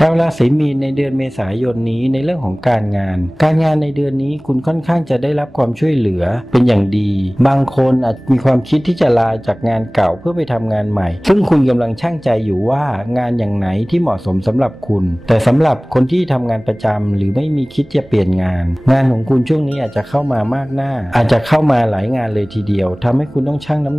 ชาวราศีมีนในเดือนเมษายนนี้ในเรื่องของการงาน การงานในเดือนนี้คุณค่อนข้างจะได้รับความช่วยเหลือเป็นอย่างดี บางคนอาจมีความคิดที่จะลาจากงานเก่าเพื่อไปทำงานใหม่ ซึ่งคุณกำลังช่างใจอยู่ว่างานอย่างไหนที่เหมาะสมสำหรับคุณ แต่สำหรับคนที่ทำงานประจำหรือไม่มีคิดจะเปลี่ยนงาน งานของคุณช่วงนี้อาจจะเข้ามามากหน้า อาจจะเข้ามาหลายงานเลยทีเดียวทำให้คุณต้องชั่งน้ำ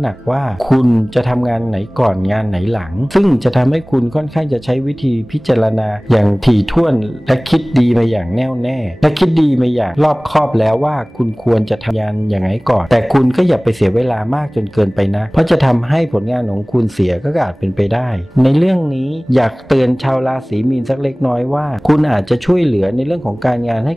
หนักว่า คุณจะทำงานไหนก่อนงานไหนหลัง ซึ่งจะทำให้คุณค่อนข้างจะใช้วิธีพิจารณาอย่างถี่ถ้วนและคิดดีมาอย่างแน่วแน่ และคิดดีมาอย่างรอบคอบแล้วว่าคุณควรจะทำงานอย่างไรก่อน แต่คุณก็อย่าไปเสียเวลามากจนเกินไปนะ เพราะจะทำให้ผลงานของคุณเสียก็อาจเป็นไปได้ ในเรื่องนี้อยากเตือนชาวราศีมีนสักเล็กน้อยว่า คุณอาจจะช่วยเหลือในเรื่องของการงานให้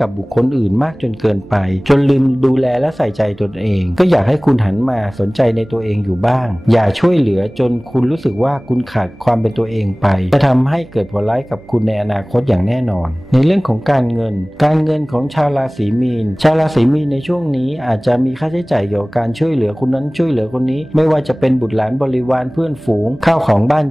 กับบุคคลอื่นมากจนเกินไป จนลืมดูแลและใส่ใจตนเอง ก็อยากให้คุณหันมาสนใจในตัวเองอยู่บ้าง อย่าช่วยเหลือจนคุณรู้สึกว่าคุณขาดความเป็นตัวเองไป จะทำให้เกิดผลร้ายกับคุณในอนาคตอย่างแน่นอน ในเรื่องของการเงิน การเงินของชาวราศีมีน ชาวราศีมีนในช่วงนี้อาจจะมีค่าใช้จ่ายเกี่ยวกับการช่วยเหลือคนนั้นช่วยเหลือคนนี้ ไม่ว่าจะเป็นบุตรหลานบริวารเพื่อนฝูงข้าวของบ้าน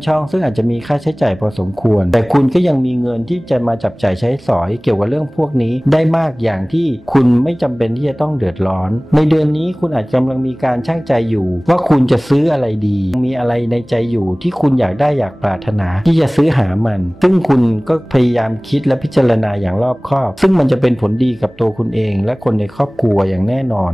ช่อง ซึ่งอาจจะมีค่าใช้จ่ายพอสมควร แต่คุณก็ยังมีเงินที่จะมาจับจ่ายใช้สอยเกี่ยวกับเรื่องพวกนี้ได้มากอย่างที่คุณไม่จำเป็นที่จะต้องเดือดร้อน ในเดือนนี้คุณอาจกำลังมีการช่างใจอยู่ ว่าคุณจะซื้ออะไรดี มีอะไรในใจอยู่ที่คุณอยากได้อยากปรารถนาที่จะซื้อหามัน ซึ่งคุณก็พยายามคิดและพิจารณาอย่างรอบคอบ ซึ่งมันจะเป็นผลดีกับตัวคุณเอง และคนในครอบครัวอย่างแน่นอน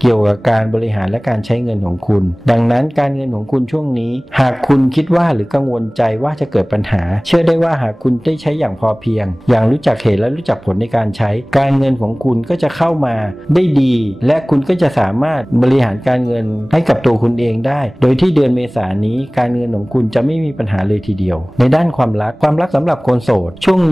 เกี่ยวกับการบริหารและการใช้เงินของคุณ ดังนั้นการเงินของคุณช่วงนี้ หากคุณคิดว่าหรือกังวลใจว่าจะเกิดปัญหา เชื่อได้ว่าหากคุณได้ใช้อย่างพอเพียง อย่างรู้จักเหตุและรู้จักผลในการใช้ การเงินของคุณก็จะเข้ามาได้ดี และคุณก็จะสามารถบริหารการเงินให้กับตัวคุณเองได้ โดยที่เดือนเมษายนนี้การเงินของคุณจะไม่มีปัญหาเลยทีเดียว ในด้านความรักความรักสำหรับคนโสดช่วง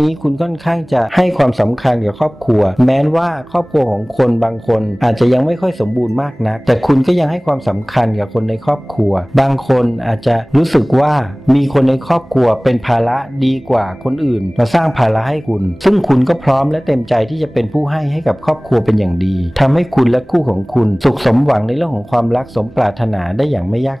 นี้คุณค่อนข้างจะให้ความสำคัญกับครอบครัว แม้ว่าครอบครัวของคนบางคน อาจจะยังไม่ค่อยสมบูรณ์มากนัก แต่คุณก็ยังให้ความสำคัญกับคนในครอบครัว บางคนอาจจะรู้สึกว่ามีคนในครอบครัวเป็นภาระดีกว่าคนอื่น มาสร้างภาระให้คุณ ซึ่งคุณก็พร้อมและเต็มใจที่จะเป็นผู้ให้ให้กับครอบครัวเป็นอย่างดีทำให้คุณและคู่ของคุณ สุขสมหวังในเรื่องของความรักสมปรารถนาได้อย่างไม่ยาก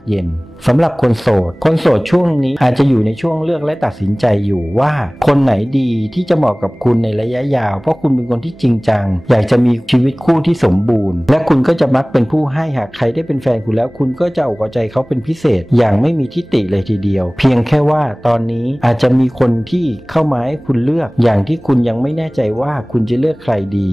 เย็นสำหรับคนโสด คนโสดช่วงนี้อาจจะอยู่ในช่วงเลือกและตัดสินใจอยู่ว่า คนไหนนดีที่จะเหมาะกับคุณในระยะยาว เพราะคุณเป็นคนที่จริงจัง อยากจะมีชีวิตคู่ที่สมบูรณ์ และคุณก็จะมักเป็นผู้ให้หากใครได้เป็นแฟนคุณแล้ว คุณก็จะอกใจเขาเป็นพิเศษอย่างไม่มีทิฏฐิเลยทีเดียว เพียงแค่ว่าตอนนี้อาจจะมีคนที่เข้ามาให้คุณเลือก อย่างที่คุณยังไม่แน่ใจว่าคุณจะเลือกใครดี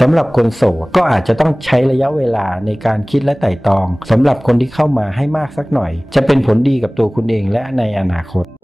สำหรับคนโสดก็อาจจะต้องใช้ระยะเวลาในการคิดและไต่ตองสำหรับคนที่เข้ามาให้มากสักหน่อย จะเป็นผลดีกับตัวคุณเองและในอนาคต